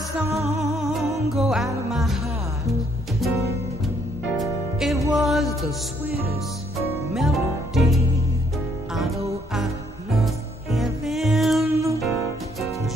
song go out of my heart. It was the sweetest melody. I know I love heaven.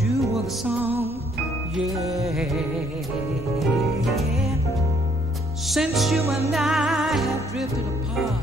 You were the song, yeah. Since you and I have drifted apart,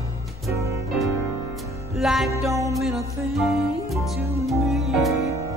life don't mean a thing to me.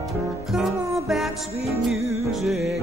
Come on back, sweet music.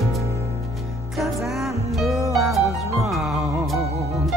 Cause I know I was wrong.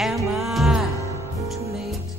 Am I too late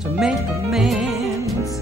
to make amends?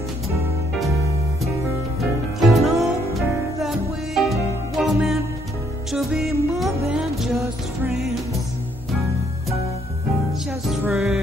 You know that we were meant to be more than just friends. Just friends.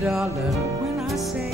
Darling, when I say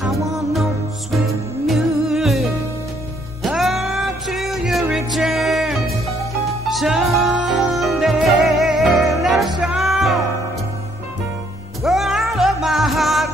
I want no sweet music until you return someday. Let a song go out of my heart.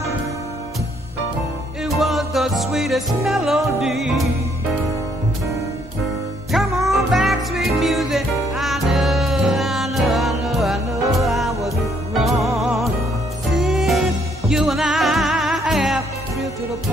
It was the sweetest melody.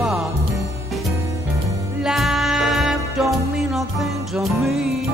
Drifted life don't mean a thing to me.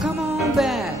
Come on back,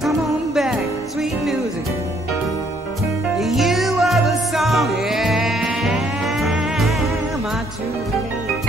come on back, sweet music. You are the song, yeah. Am I too late?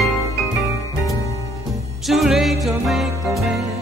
Too late to make amends.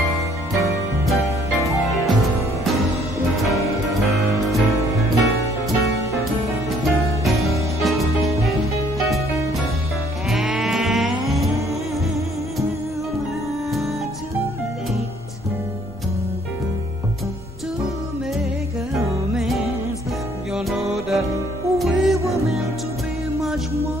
Much more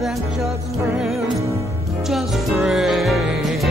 than just friends, just friends.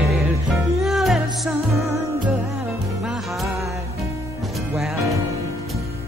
Now let a song go out of my heart. Well,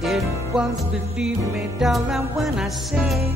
it was, believe me, darling, when I say.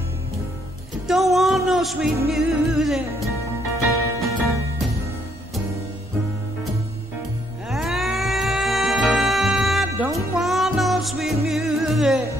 Don't want no sweet music. I don't want no sweet music.